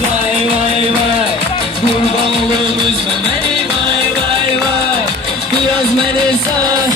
vay vay vay. Kurban olum üzme vay vay vay. Biraz beni say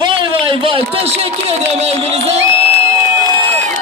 Vay vay vay. Teşekkür ederim evinize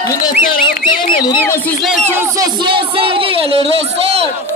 Minnettarım temellerim ve sizler için sosyal sevgi gelir dostlar.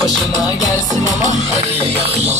Hoşuma gelsin ama Hadi yakma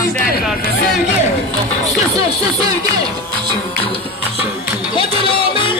Sevgi sos sos sevgi Hadi Rami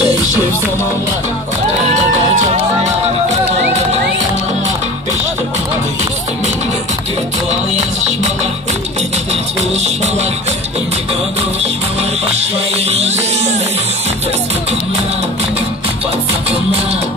Değişir zamanlar Bana da canlar Bana yalanlar İşte burada hissiminde Virtual yazışmalar İnternet buluşmalar Indigo buluşmalar Başlayın üzerinde Facebook'umla Whatsapp'umla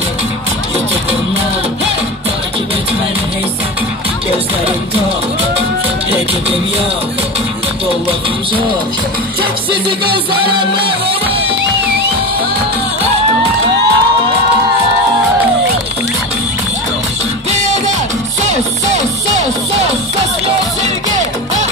sos sos sosyal sevgi. Ha.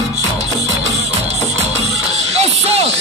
O sos.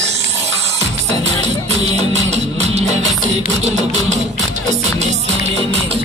Sen aitliğimin nefesi budur mu bu mu? SMS'lerimin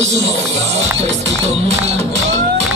Uzun oldu Facebook'umla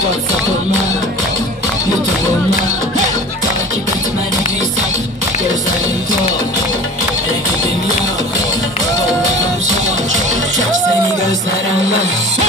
Whatsapp'umla Youtube'umla Takip etmen hesap Gözlerim top Rakibim yok Dolarım çok Çek seni gözlerimden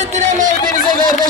Ederim hepinize kardeşim.